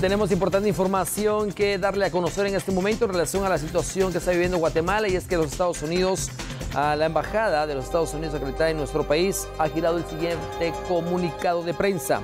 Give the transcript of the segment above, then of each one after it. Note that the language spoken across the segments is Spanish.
tenemos importante información que darle a conocer en este momento en relación a la situación que está viviendo Guatemala y es que los Estados Unidos, a la embajada de los Estados Unidos acreditada en nuestro país, ha girado el siguiente comunicado de prensa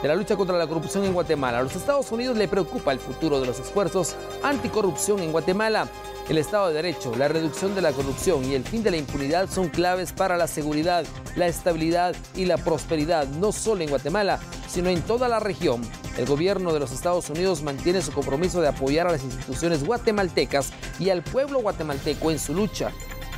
de la lucha contra la corrupción en Guatemala. A los Estados Unidos le preocupa el futuro de los esfuerzos anticorrupción en Guatemala. El Estado de Derecho, la reducción de la corrupción y el fin de la impunidad son claves para la seguridad, la estabilidad y la prosperidad, no solo en Guatemala, sino en toda la región. El gobierno de los Estados Unidos mantiene su compromiso de apoyar a las instituciones guatemaltecas y al pueblo guatemalteco en su lucha.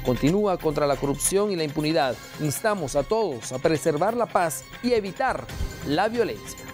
Continúa contra la corrupción y la impunidad. Instamos a todos a preservar la paz y evitar la violencia.